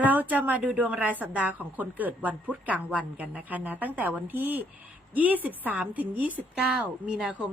เราจะมาดูดวงรายสัปดาห์ของคนเกิดวันพุธกลางวันกันนะคะนะ ตั้งแต่วันที่ 23 ถึง 29 มีนาคม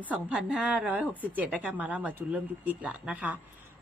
2567 นะคะ มาแล้วมาจุนเริ่มยุกยิกละนะคะ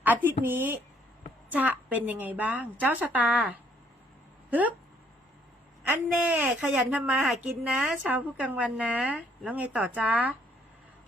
อาทิตย์นี้จะเป็นยังไงบ้าง เจ้าชะตาฮึบอันแน่ ขยันทำมาหากินนะ ชาวพุธกลางวันนะ แล้วไงต่อจ้า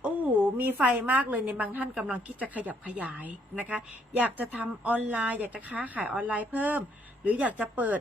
โอ้โหมีไฟมากเลยในบางท่านกำลังคิดจะขยับขยายนะคะ อยากจะทำออนไลน์ อยากจะค้าขายออนไลน์เพิ่ม หรืออยากจะเปิด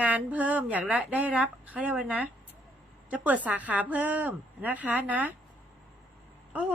งานเพิ่มอยากได้รับเขาเรียกว่านะ จะเปิดสาขาเพิ่มนะคะนะ โอ้โห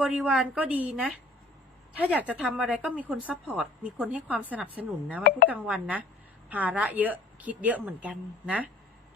บริวารก็ดีนะ ถ้าอยากจะทำอะไรก็มีคนซัพพอร์ตมีคนให้ความสนับสนุนนะวันพุธกลางวันนะภาระเยอะคิดเยอะเหมือนกันนะ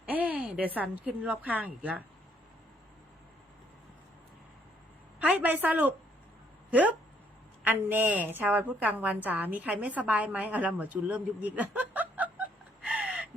เอ๊เดซันขึ้นรอบข้างอีกแล้ว ไพ่ใบสรุปฮึบอันแน่ ชาววันพุธกลางวันจ๋ามีใครไม่สบายไหมเอาละหมอจูนเริ่มยุกยิกแล้ว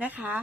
นะคะ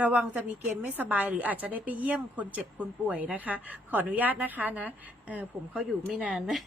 ระวังจะมีเกณฑ์ไม่สบาย หรืออาจจะได้ไปเยี่ยมคนเจ็บคนป่วยนะคะ ขออนุญาตนะคะนะเออผมเขาอยู่ไม่นานนะ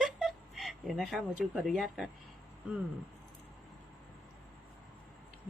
เดี๋ยวนะคะหมอจูนขออนุญาตก่อนอืม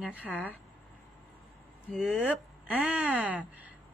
นะคะฮึบอ่า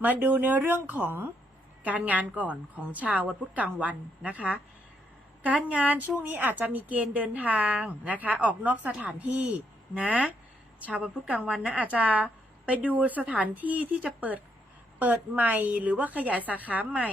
มาดูในเรื่องของการงานก่อนของชาววันพุธกลางวันนะคะ การงานช่วงนี้อาจจะมีเกณฑ์เดินทางนะคะ ออกนอกสถานที่นะ ชาววันพุธกลางวันนะอาจจะไปดูสถานที่ที่จะเปิดเปิดใหม่หรือว่าขยายสาขาใหม่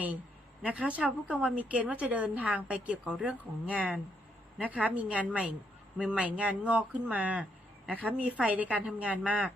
นะคะ ชาวพุธกลางวันมีเกณฑ์ว่าจะเดินทางไปเกี่ยวกับเรื่องของงานนะคะ มีงานใหม่ใหม่ๆงานงอกขึ้นมานะคะ มีไฟในการทำงานมาก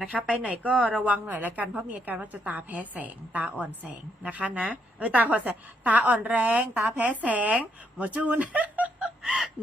นะคะ ไปไหนก็ระวังหน่อยละกันเพราะมีอาการว่าจะตาแพ้แสงตาอ่อนแสงนะคะนะเออตาอ่อนแสงตาอ่อนแรง ตาแพ้แสง หมอจูน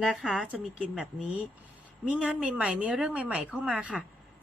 นะคะ จะมีกินแบบนี้ มีงานใหม่ ๆ มีเรื่องใหม่ ๆ เข้ามาค่ะ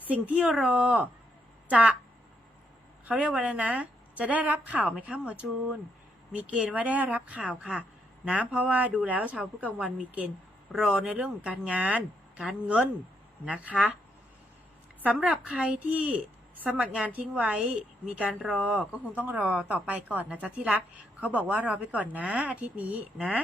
สิ่งที่รอจะเขาเรียกว่าอะไรนะ จะได้รับข่าวไหมคะหมอจูน มีเกณฑ์ว่าได้รับข่าวค่ะ นะ เพราะว่าดูแล้วชาวผู้กลางวันมีเกณฑ์รอในเรื่องของการงาน การเงินนะคะ สำหรับใครที่สมัครงานทิ้งไว้ มีการรอก็คงต้องรอต่อไปก่อนนะจ๊ะที่รัก เขาบอกว่ารอไปก่อนนะอาทิตย์นี้นะ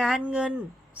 การเงิน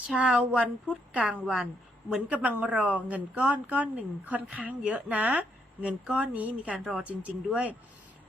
ชาววันพุธกลางวัน เหมือนกำลังรอเงินก้อนก้อนหนึ่งค่อนข้างเยอะนะ เงินก้อนนี้มีการรอจริง ๆ ด้วย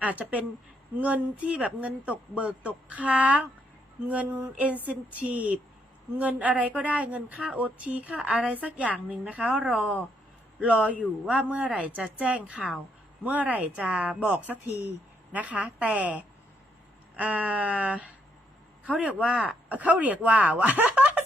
อาจจะเป็นเงินที่แบบเงินตกเบิกตกค้าง เงินเอนเซนทีฟเงินอะไรก็ได้เงินค่าโอทีค่าอะไรสักอย่างหนึ่งนะคะ รอ รออยู่ว่าเมื่อไหร่จะแจ้งข่าว เมื่อไหร่จะบอกสักทีนะคะ แต่เขาเรียกว่าเขาเรียกว่าว่า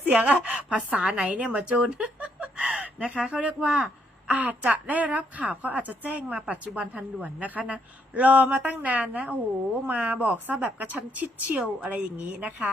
เสียงภาษาไหนเนี่ยมาจูนนะคะเขาเรียกว่าอาจจะได้รับข่าวเขาอาจจะแจ้งมาปัจจุบันทันด่วนนะคะนะรอมาตั้งนานนะโอ้โหมาบอกซะแบบกระชั้นชิดเชียวอะไรอย่างนี้นะคะ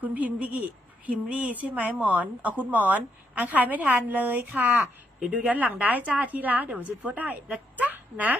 คุณพิมพ์ดิกิพิมรี่ใช่ไหมหมอนเอาคุณหมอนอังคารไม่ทันเลยค่ะ เดี๋ยวดูย้อนหลังได้จ้าที่รักเดี๋ยวจะโพสได้นะจ๊ะนะ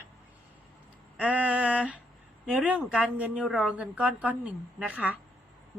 ในเรื่องของการเงินรอเงินก้อนก้อนหนึ่งนะคะ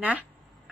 นะ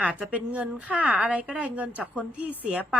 อาจจะเป็นเงินค่าอะไรก็ได้เงินจากคนที่เสียไป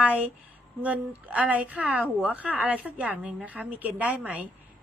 เงินอะไรค่าหัวค่าอะไรสักอย่างหนึ่งนะคะ มีเกณฑ์ได้ไหม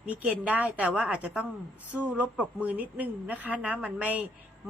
มีเกณฑ์ได้แต่ว่าอาจจะต้องสู้รบปรบมือนิดนึงนะคะนะมันไม่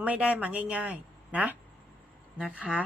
ไม่ได้มาง่าย ๆ นะนะคะ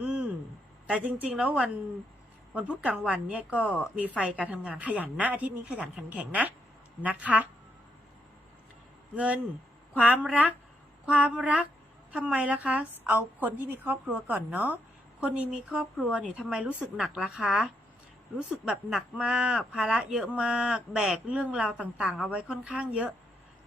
อืม แต่จริง ๆ แล้ววัน วันพุธกลางวันเนี่ยก็มีไฟการทำงานขยันนะอาทิตย์นี้ขยันขันแข็งนะนะคะ เงิน ความรัก ความรักทำไมล่ะคะ เอาคนที่มีครอบครัวก่อนเนาะคนนี้มีครอบครัวเนี่ยทำไมรู้สึกหนักล่ะคะ รู้สึกแบบหนักมาก ภาระเยอะมาก แบกเรื่องราวต่างๆ เอาไว้ค่อนข้างเยอะ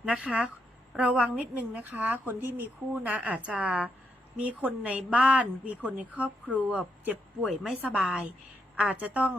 นะคะ ระวังนิดนึงนะคะ คนที่มีคู่นะอาจจะมีคนในบ้าน มีคนในครอบครัว เจ็บป่วยไม่สบาย อาจจะต้อง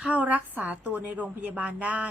เข้ารักษาตัวในโรงพยาบาลได้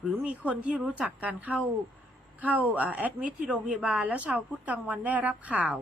หรือมีคนที่รู้จักการเข้าเข้าแอดมิทที่โรงพยาบาล แล้วชาวพุทธกลางวันได้รับข่าว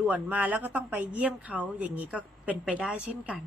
ด่วนๆมาแล้วก็ต้องไปเยี่ยมเขาอย่างนี้ก็เป็นไปได้เช่นกัน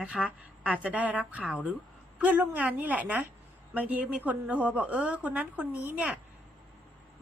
นะคะ อาจจะได้รับข่าวหรือเพื่อนร่วมงานนี่แหละนะ บางทีมีคนโทรบอกเออ คนนั้นคนนี้เนี่ย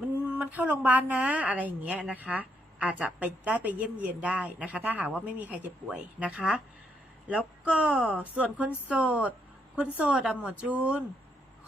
มันมันเข้าโรงพยาบาลนะ อะไรอย่างเงี้ยนะคะ อาจจะไปได้ไปเยี่ยมเยียนได้นะคะ ถ้าหากว่าไม่มีใครเจ็บป่วยนะคะ แล้วก็ส่วนคนโสด คนโสดอะหมอจูน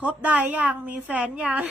คบได้ยังมีแฟนยัง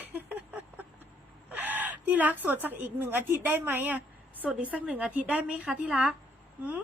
ที่รักโสดสักอีกหนึ่งอาทิตย์ได้ไหมอะโสดอีกสักหนึ่งอาทิตย์ได้ไหมคะที่รักหืม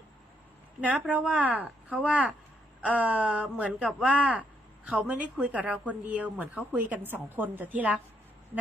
นะ เพราะว่าเขาว่า เออเหมือนกับว่า เขาไม่ได้คุยกับเราคนเดียว เหมือนเขาคุยกันสองคนแต่ที่รัก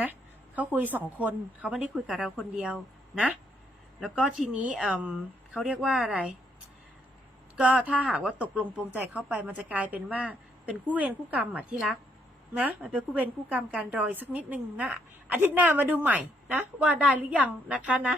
นะเขาคุยสองคนเขาไม่ได้คุยกับเราคนเดียว นะ แล้วก็ทีนี้เอมเขาเรียกว่าอะไร ก็ถ้าหากว่าตกลงปรงใจเข้าไปมันจะกลายเป็นว่าเป็นคู่เวรคู่กรรมอะที่รักนะมันเป็นคู่เวรคู่กรรมการรออีกสักนิดนึงนะอาทิตย์หน้ามาดูใหม่นะว่าได้หรือยังนะคะนะ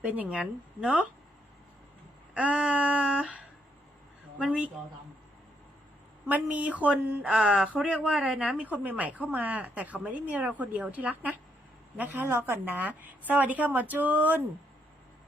เป็นอย่างนั้นเนาะเออมันมีมันมีคนเอ่อเขาเรียกว่าอะไรนะ มีคนใหม่ ๆ เข้ามา แต่เขาไม่ได้มีเราคนเดียวที่รักนะ นะคะ รอก่อนนะ สวัสดีค่ะหมอจูน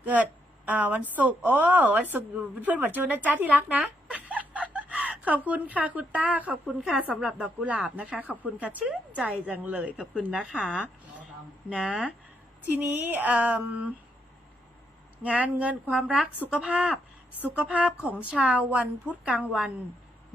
เกิด วันศุกร์โอ้ วันศุกร์อยู่เป็นเพื่อนหมอจูนนะจ๊ะที่รักนะ ขอบคุณค่ะคุณต้า ขอบคุณค่ะสำหรับดอกกุหลาบนะคะ ขอบคุณค่ะชื่นใจจังเลย ขอบคุณนะคะ นะ ทีนี้งานเงินความรักสุขภาพ สุขภาพของชาววันพุธกลางวัน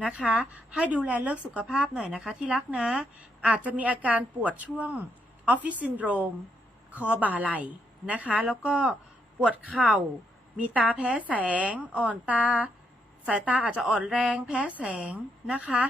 นะคะ ให้ดูแลเรื่องสุขภาพหน่อยนะคะ ที่รักนะ อาจจะมีอาการปวดช่วงออฟฟิศซินโดรม คอบ่าไหล่นะคะ แล้วก็ ปวดเข่า มีตาแพ้แสง อ่อนตา สายตาอาจจะอ่อนแรงแพ้แสงนะคะ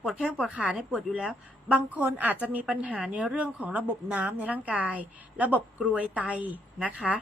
ปวดแข้งปวดขาเนี่ยปวดอยู่แล้ว บางคนอาจจะมีปัญหาในเรื่องของระบบน้ำในร่างกาย ระบบกรวยไตนะคะ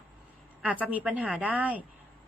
อาจจะมีปัญหาได้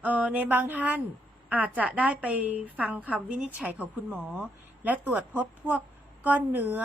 เออในบางท่านอาจจะได้ไปฟังคำวินิจฉัยของคุณหมอ และตรวจพบพวกก้อนเนื้อ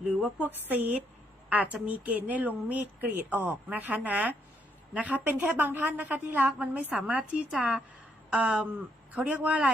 หรือว่าพวกซีดอาจจะมีเกณฑ์ได้ลงมีดกรีดออกนะคะนะ นะคะ เป็นแค่บางท่านนะคะที่รักมันไม่สามารถที่จะเเขาเรียกว่าอะไร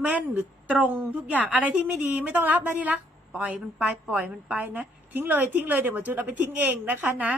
แม่นหรือตรงทุกอย่างอะไรที่ไม่ดีไม่ต้องรับนะที่รัก ปล่อยมันไปปล่อยมันไปนะทิ้งเลยทิ้งเลยเดี๋ยวหมอจุนเอาไปทิ้งเองนะคะนะ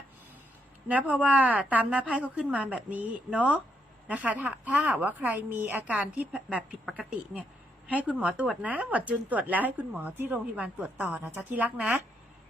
นะเพราะว่าตามหน้าไพ่เขาขึ้นมาแบบนี้เนาะนะคะ ถ้าถ้าหากว่าใครมีอาการที่แบบผิดปกติเนี่ย ให้คุณหมอตรวจนะหมอจุนตรวจแล้วให้คุณหมอที่โรงพยาบาลตรวจต่อนะจ๊ะที่รักนะ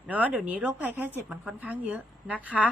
เนาะเดี๋ยวนี้โรคภัยไข้เจ็บมันค่อนข้างเยอะนะคะ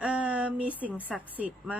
เออมีสิ่งศักดิ์สิทธิ์ไหม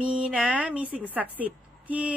มีนะ มีสิ่งศักดิ์สิทธิ์ที่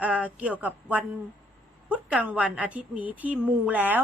เออเกี่ยวกับวันพุธกลางวันอาทิตย์นี้ที่มูแล้ว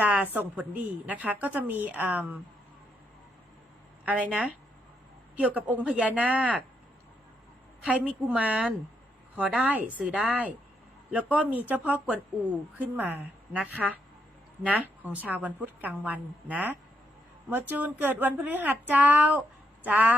จะส่งผลดีนะคะ ก็จะมีออะไรนะ เกี่ยวกับองค์พญานาค ใครมีกุมาร ขอได้ซื้อได้ แล้วก็มีเจ้าพ่อกวนอูขึ้นมานะคะ นะ ของชาววันพุธกลางวันนะ หมอจูนเกิดวันพฤหัสเจ้า เจ้า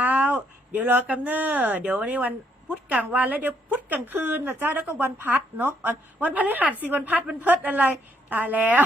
เดี๋ยวรอกำเนิดเดี๋ยววันนี้วันพุธกลางวันแล้วเดี๋ยวพุธกลางคืนนะเจ้าแล้วก็วันพัดเนาะวันวันพฤหัสสิวันพัดวันเพิดอะไร ตายแล้ว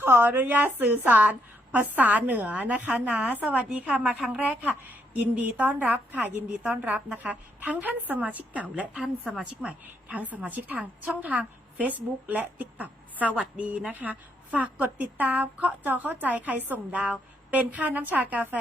ขออนุญาตสื่อสารภาษาเหนือนะคะนะ สวัสดีค่ะมาครั้งแรกค่ะ ยินดีต้อนรับค่ะ ยินดีต้อนรับนะคะ ทั้งท่านสมาชิกเก่าและท่านสมาชิกใหม่ ทั้งสมาชิกทางช่องทาง Facebook และ TikTok สวัสดีนะคะ ฝากกดติดตามเคาะจอเข้าใจใครส่งดาว เป็นค่าน้ำชากาแฟ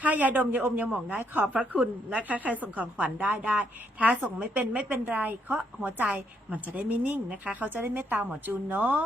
ค่ายาดมยาอมยาหมองได้ขอบพระคุณนะคะ ใครส่งของขวัญได้ได้ ถ้าส่งไม่เป็นไม่เป็นไรเคาะหัวใจมันจะได้ไม่นิ่งนะคะ เขาจะได้ไม่ตามหมอจูนเนาะ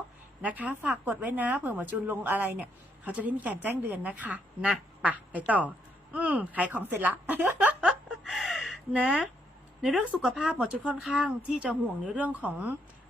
นะคะ ฝากกดไว้นะเผื่อหมอจูนลงอะไรเนี่ย เขาจะได้มีการแจ้งเตือนนะคะนะไปไปต่อ อืมขายของเสร็จละ นะ ในเรื่องสุขภาพหมอจุนค่อนข้างที่จะห่วงในเรื่องของ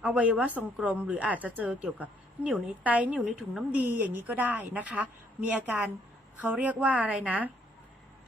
อวัยวะทรงกลม หรืออาจจะเจอเกี่ยวกับนิ่วในไตนิ่วในถุงน้ำดีอย่างนี้ก็ได้นะคะ มีอาการเขาเรียกว่าอะไรนะ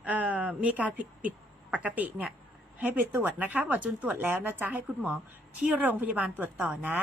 เอ่อมีการผิดผิดปกติเนี่ย ให้ไปตรวจนะคะหมอจุนตรวจแล้วนะจ๊ะให้คุณหมอที่โรงพยาบาลตรวจต่อนะ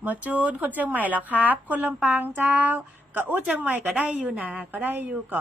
หมอจูนคนเชียงใหม่เหรอครับ คนลำปางเจ้า ก็อู้เชียงใหม่ก็ได้อยู่นะก็ได้อยู่ก็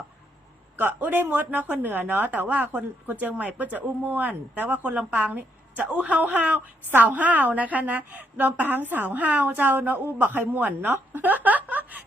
ก็อู้ได้มดเนาะคนเหนือเนาะแต่ว่าคนคนเชียงใหม่เป็นจะอู้ม่วน แต่ว่าคนลำปางนี่จะอู้ห้าวห้าวสาวห้าวนะคะนะลำปางสาวห้าวเจ้าเนาะอู้บักไข่ม่วนเนาะ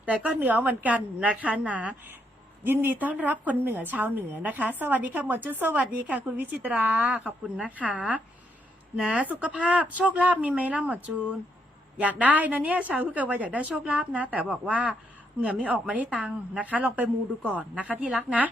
แต่ก็เหนือเหมือนกันนะคะนะยินดีต้อนรับคนเหนือชาวเหนือนะคะ สวัสดีค่ะหมอจุสวัสดีค่ะ คุณวิจิตราขอบคุณนะคะ นะ สุขภาพโชคลาภมีไหมล่ะหมอจูน อยากได้นะเนี่ยชาวคุกเกว่าอยากได้โชคลาภนะ แต่บอกว่า เหงื่อไม่ออกมาได้ตังค์นะคะ ลองไปมูดูก่อนนะคะ ที่รักนะ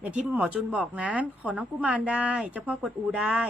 อย่างที่หมอจุนบอกนะ ขอน้องกุมารได้เจ้าพ่อกวนอูได้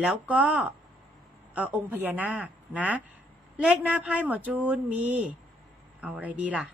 แล้วก็เออองค์พญานาคนะ เลขหน้าไพ่หมอจูนมี เอาอะไรดีล่ะ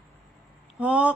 หก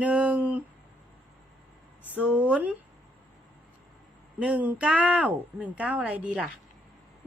หนึ่งศูนย์หนึ่งเก้าหนึ่งเก้าอะไรดีล่ะ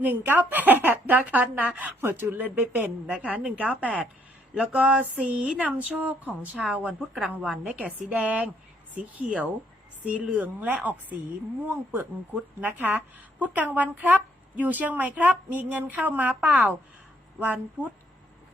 หนึ่งเก้าแปดนะคะนะหมอจุนเล่นไปเป็นนะคะหนึ่งเก้าแปด แล้วก็สีนำโชคของชาววันพุธกลางวันได้แก่สีแดง สีเขียว สีเหลืองและออกสีม่วงเปลือกมังคุดนะคะ พุธกลางวันครับ อยู่เชียงใหม่ครับ มีเงินเข้ามาเปล่า วันพุธ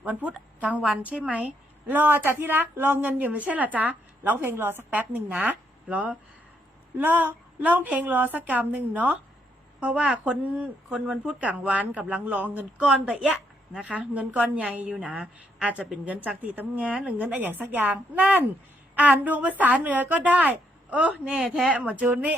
วันพุธกลางวันใช่ไหมรอจ้ะที่รักรอเงินอยู่ไม่ใช่หรอจ๊ะร้องเพลงรอสักแป๊บหนึ่งนะรอรอร้องเพลงรอสักกำหนึ่งเนาะเพราะว่าคนคนวันพุธกลางวันกำลังรอเงินก้อนแต่เอะ นะคะ เงินก้อนใหญ่อยู่นะ อาจจะเป็นเงินจากที่ทำงานหรือเงินอะไรอย่างสักอย่าง นั่น อ่านดวงภาษาเหนือก็ได้ โอ้แน่แท้หมอจูนนี่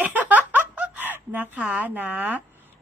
นะคะนะ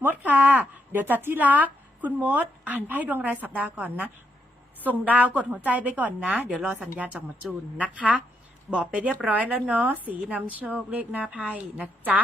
มดค่ะ เดี๋ยวจัดที่รัก คุณมด อ่านไพ่ดวงรายสัปดาห์ก่อนนะ ส่งดาวกดหัวใจไปก่อนนะ เดี๋ยวรอสัญญาณจากหมอจูนนะคะ บอกไปเรียบร้อยแล้วเนาะ สีนำโชคเลขหน้าไพ่นะจ๊ะ